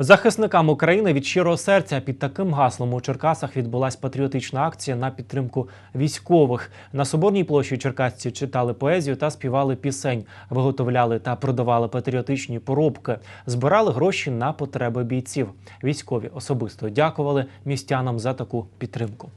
Захисникам України від щирого серця під таким гаслом у Черкасах відбулась патріотична акція на підтримку військових. На соборній площі черкасці читали поезію та співали пісень, виготовляли та продавали патріотичні поробки, збирали гроші на потреби бійців. Військові особисто дякували містянам за таку підтримку.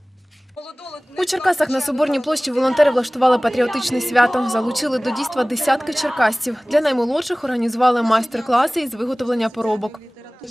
У Черкасах на Соборній площі волонтери влаштували патріотичне свято. Залучили до дійства десятки черкасців. Для наймолодших організували майстер-класи із виготовлення поробок.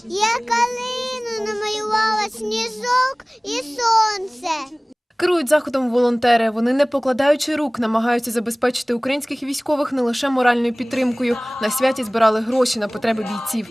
Я калину намалювала сніжок і сонце. Керують заходом волонтери. Вони, не покладаючи рук, намагаються забезпечити українських військових не лише моральною підтримкою. На святі збирали гроші на потреби бійців.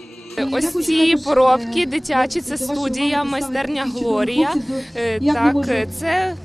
Ось ці поробки дитячі, це студія, майстерня Глорія. Е, Так, це,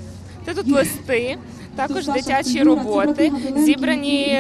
це тут листи, також дитячі роботи, зібрані,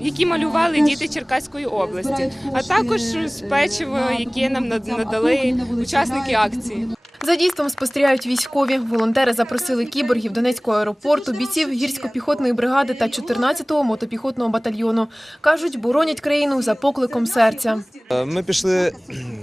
які малювали діти Черкаської області, а також з печиво, яке нам над- надали учасники акції. За дійством спостерігають військові. Волонтери запросили кіборгів Донецького аеропорту, бійців гірсько-піхотної бригади та 14-го мотопіхотного батальйону. Кажуть, боронять країну за покликом серця. Е, Ми пішли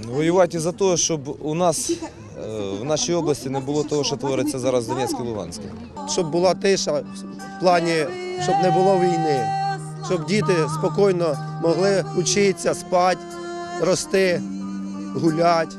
воювати за те, щоб у нас е, в нашій області не було того, що твориться зараз в Донецькій і Луганській. щоб була тиша в плані, щоб не було війни, щоб діти спокійно могли вчитися, спати, рости, гуляти.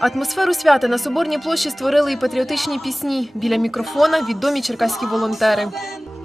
Атмосферу свята на Соборній площі створили і патріотичні пісні. Біля мікрофона відомі черкаські волонтери.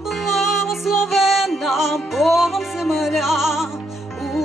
Благословена Богом земля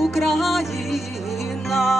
Україна.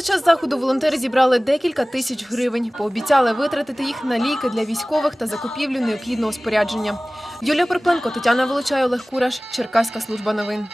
За час заходу волонтери зібрали декілька тисяч гривень. Пообіцяли витратити їх на ліки для військових та закупівлю необхідного спорядження. Юлія Перпленко, Тетяна Волочай, Олег Кураш, Черкаська служба новин.